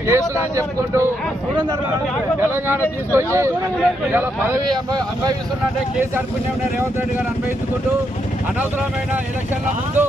చిట్టి అని చెప్పుకుంటూ తెలంగాణ తీసుకొచ్చి ఇలా పదవి అనుభ- అనుభవిస్తున్నట్టే కేసీఆర్ పుణ్యం రేవంత్ రెడ్డి గారు అనుభవించుకుంటూ అనవసరమైన ఎలక్షన్ల ముందు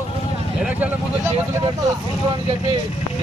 ఎలక్షన్ల ముందు కేసులు పెడుతూ సీటు అని చెప్పి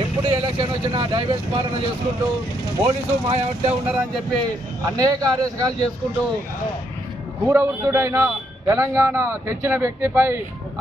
ఎప్పుడు ఎలక్షన్ వచ్చినా డైవర్స్ పాలన చేసుకుంటూ పోలీసు మా వద్ద ఉన్నారని చెప్పి అనేక ఆదేశాలు చేసుకుంటూ కూరవృత్తుడైన తెలంగాణ తెచ్చిన వ్యక్తిపై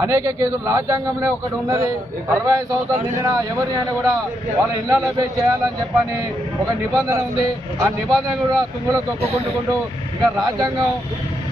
అనేక కేసులు రాజ్యాంగంలో ఒకటి ఉన్నది. అరవై సంవత్సరాలు నిండిన ఎవరిని అయినా కూడా వాళ్ళ ఇళ్ళలో చేయాలని చెప్పని ఒక నిబంధన ఉంది. ఆ నిబంధన కూడా తుంగులో తొక్కుకుంటుకుంటూ ఇంకా రాజ్యాంగం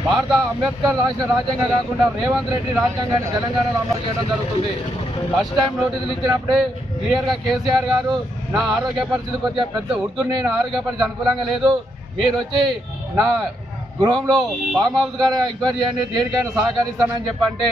భారత అంబేద్కర్ రాసిన రాజ్యాంగం కాకుండా రేవంత్ రెడ్డి రాజ్యాంగాన్ని తెలంగాణలో అమలు చేయడం జరుగుతుంది. ఫస్ట్ టైం నోటీసులు ఇచ్చినప్పుడే క్లియర్గా కేసీఆర్ గారు నా ఆరోగ్య పరిస్థితి కొద్దిగా పెద్ద ఉర్దుని నా ఆరోగ్య పరిస్థితి అనుకూలంగా లేదు. మీరు వచ్చి నా గృహంలో ఫామ్ హౌస్ గారు ఎంక్వైరీ చేయండి దేనికైనా సహకరిస్తానని చెప్పంటే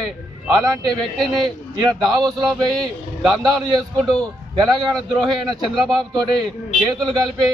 అలాంటి వ్యక్తిని ఈయన దావోస్లో పోయి దందాలు చేసుకుంటూ తెలంగాణ ద్రోహి అయిన చంద్రబాబు తోటి చేతులు కలిపి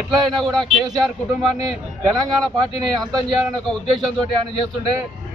ఎట్లయినా కూడా కేసీఆర్ కుటుంబాన్ని తెలంగాణ పార్టీని అంతం చేయాలనే ఒక ఉద్దేశంతో ఆయన చేస్తుంటే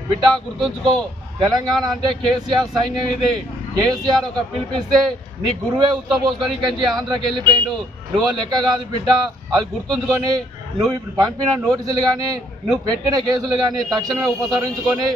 బిడ్డ గుర్తుంచుకో తెలంగాణ అంటే కేసీఆర్ సైన్యం ఇది. కేసీఆర్ ఒక పిలిపిస్తే నీ గురువే ఉత్తపోసుకొని కంచి ఆంధ్రాకి వెళ్ళిపోయిండు. నువ్వు లెక్క కాదు బిడ్డ అది గుర్తుంచుకొని నువ్వు ఇప్పుడు పంపిన నోటీసులు కానీ నువ్వు పెట్టిన కేసులు కానీ తక్షణమే ఉపసంహరించుకొని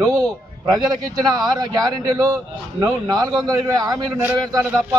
నువ్వు ప్రజలకు ఇచ్చిన ఆరు గ్యారంటీలు నువ్వు నాలుగు వందల ఇరవై హామీలు నెరవేర్చాలి తప్ప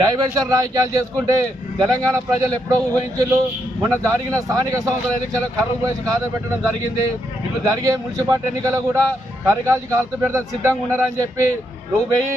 డైవర్షన్ రాజకీయాలు చేసుకుంటే తెలంగాణ ప్రజలు ఎప్పుడో ఊహించు మొన్న జరిగిన స్థానిక సంస్థల ఎన్నికలు కర్రు పోసి ఖాతా పెట్టడం జరిగింది. ఇప్పుడు జరిగే మున్సిపాలిటీ ఎన్నికల్లో కూడా కరికాల్చి కాలుతూ పెడతా సిద్ధంగా ఉన్నారని చెప్పి నువ్వు పోయి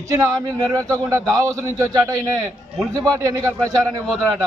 ఇచ్చిన హామీలు నెరవేర్చకుండా దావోసు నుంచి వచ్చాట ఈయన మున్సిపాలిటీ ఎన్నికల ప్రచారానికి పోతాడట.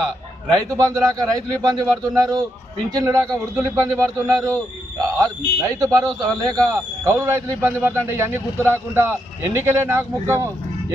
రైతు బంధు రాక రైతులు ఇబ్బంది పడుతున్నారు పింఛన్లు రాక వృద్ధులు ఇబ్బంది పడుతున్నారు. రైతు భరోసా లేక కౌలు రైతులు ఇబ్బంది పడుతుంటే ఇవన్నీ గుర్తు రాకుండా ఎన్నికలే నాకు ముఖ్యం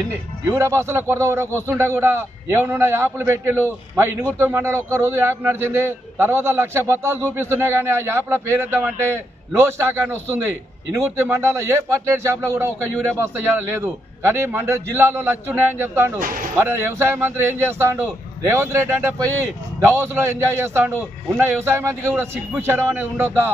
ఎన్ని యూరియా బస్సుల కొరత వరకు వస్తుంటే కూడా ఏమన్నా యాప్లు పెట్టిళ్ళు. మా ఇనుగుర్తు మండలం ఒక్క రోజు యాప్ నడిచింది. తర్వాత లక్ష బత్తాలు చూపిస్తున్నాయి కానీ ఆ యాప్ల పేరెద్దామంటే లో స్టాక్ అని వస్తుంది. ఇనుగుర్తి మండల ఏ పట్లేట్ షాప్లో కూడా ఒక యూరియా బస్తా లేదు. కానీ మండల జిల్లాలో లచ్చున్నాయని ఉన్నాయని చెప్తాడు. మరి వ్యవసాయ మంత్రి ఏం చేస్తాడు? రేవంత్ రెడ్డి అంటే పోయి దావోస్లో ఎంజాయ్ చేస్తాడు. ఉన్న వ్యవసాయ మంత్రికి కూడా సిగ్గు చేయడం అనేది ఉండొద్దా?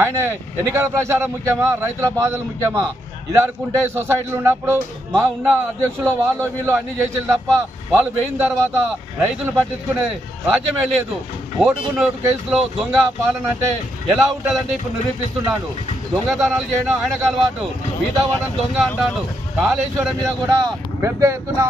ఆయన ఎన్నికల ప్రచారం ముఖ్యమా? రైతుల బాధలు ముఖ్యమా? ఇది అనుకుంటే సొసైటీలు ఉన్నప్పుడు మా ఉన్న అధ్యక్షులు వాళ్ళు వీళ్ళు అన్ని చేసేది తప్ప వాళ్ళు పోయిన తర్వాత రైతులు పట్టించుకునే రాజ్యమే లేదు. ఓటుకు నోటు కేసులో దొంగ పాలన అంటే ఎలా ఉంటుందంటే ఇప్పుడు నిరూపిస్తున్నాడు. దొంగతనాలు చేయడం ఆయనకు అలవాటు. మిగతా వాళ్ళని దొంగ అంటాడు. కాళేశ్వరం మీద కూడా పెద్ద ఎత్తున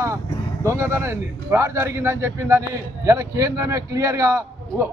దొంగతనం ఫ్రాడ్ జరిగిందని చెప్పిందని ఇలా కేంద్రమే క్లియర్గా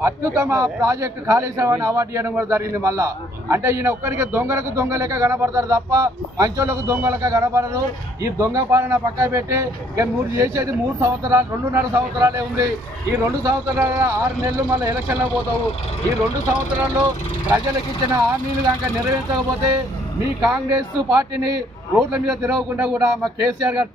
అత్యుత్తమ ప్రాజెక్టు కాళేశ్వరం అవార్డు ఇవ్వడం కూడా జరిగింది మళ్ళా. అంటే ఈయన ఒక్కరికి దొంగలకు దొంగ లెక్క కనపడతారు తప్ప మంచోళ్ళకు దొంగ లెక్క ఈ దొంగ పాలన పక్క పెట్టి ఇక మూడు చేసేది మూడు సంవత్సరాలు రెండున్నర సంవత్సరాలే ఉంది. ఈ రెండు సంవత్సరాల ఆరు నెలలు మళ్ళీ ఎలక్షన్లో పోతావు. ఈ రెండు సంవత్సరాల్లో ప్రజలకు ఇచ్చిన హామీలు కనుక నెరవేర్చకపోతే మీ కాంగ్రెస్ పార్టీని రోడ్ల మీద తిరగకుండా కూడా మా కేసీఆర్ గారు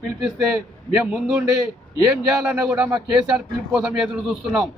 పిలిపిస్తే మేము ముందుండి ఏం చేయాలన్నా కూడా మా కేసీఆర్ పిలుపు కోసం ఎదురు చూస్తున్నాం.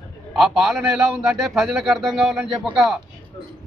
ఆ పాలన ఎలా ఉందంటే ప్రజలకు అర్థం కావాలని చెప్పక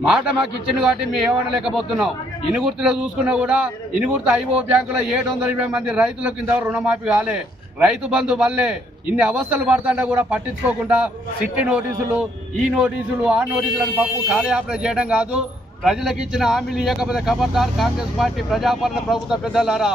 మాట మాకు ఇచ్చింది కాబట్టి మేము ఏమనలేకపోతున్నాం. ఇనుగుర్తిలో చూసుకున్నా కూడా ఇనుగుర్తి ఐఓ బ్యాంకులో ఏడు వందల ఇరవై మంది రైతులకు ఇంత రుణమాఫీ కాలే. రైతు బంధు వల్లే ఇన్ని అవస్థలు పడుతుంటే కూడా పట్టించుకోకుండా సిట్టి నోటీసులు ఈ నోటీసులు ఆ నోటీసులు అని పప్పు కాలయాపన చేయడం కాదు. ప్రజలకు ఇచ్చిన హామీలు ఇవ్వకపోతే ఖబర్దార్ కాంగ్రెస్ పార్టీ ప్రజాపాలన ప్రభుత్వ పెద్దలారా?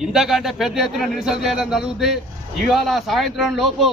ఇంతకంటే పెద్ద ఎత్తున నిరసన చేయడం జరుగుతుంది ఇవాళ సాయంత్రం లోపు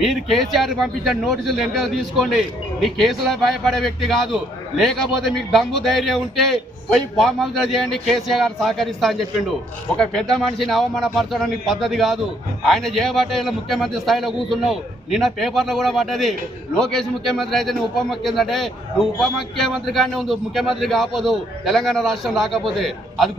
మీరు కేసీఆర్ పంపించిన నోటీసులు వెంటనే తీసుకోండి. నీ కేసులో భయపడే వ్యక్తి కాదు. లేకపోతే మీకు దమ్ము ధైర్యం ఉంటే పోయి ఫామ్ హౌస్ చేయండి కేసీఆర్ గారు సహకరిస్తా అని చెప్పిండు. ఒక పెద్ద మనిషిని అవమానపరచడం పద్ధతి కాదు. ఆయన చేయబట్టే ముఖ్యమంత్రి స్థాయిలో కూర్చున్నావు. నిన్న పేపర్లో కూడా పడ్డది. లోకేష్ ముఖ్యమంత్రి అయితే నువ్వు ఉప ముఖ్యమంత్రి నువ్వు ఉప ముఖ్యమంత్రి కానీ ఉంది ముఖ్యమంత్రి కాకపోదు. తెలంగాణ రాష్ట్రం రాకపోతే. అది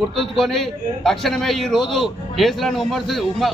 గుర్తుంచుకొని తక్షణమే ఈ రోజు కేసులను ఉమ్మర్సి ఉమ్మ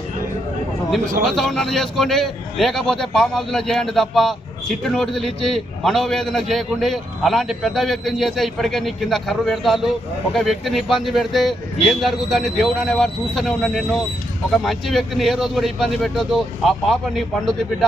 ఉపసంహరణ చేసుకోండి. లేకపోతే ఫామ్ హౌస్లో చేయండి తప్ప చిట్టు నోటీసులు ఇచ్చి మనోవేదన చేయకుండా అలాంటి పెద్ద వ్యక్తిని చేస్తే ఇప్పటికే నీ కింద కర్రు పెడతారు ఒక వ్యక్తిని ఇబ్బంది పెడితే ఏం జరుగుతుందని దేవుడు అనేవాడు చూస్తూనే ఉన్నాను నిన్ను. ఒక మంచి వ్యక్తిని ఏ రోజు కూడా ఇబ్బంది పెట్టొద్దు. ఆ పాప నీ పండుద్ది బిడ్డ.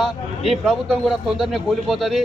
ఈ ప్రభుత్వం కూడా తొందరనే కూలిపోతుంది.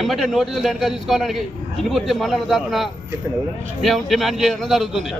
ఎమ్మటే నోటీసులు వెనక తీసుకోవాలని ఇనుగుర్తి మండల తరఫున మేము డిమాండ్ చేయడం జరుగుతుంది.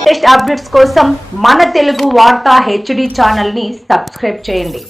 లేటెస్ట్ అప్డేట్స్ కోసం మన తెలుగు వార్తా హెచ్డి ఛానల్ని సబ్స్క్రైబ్ చేయండి.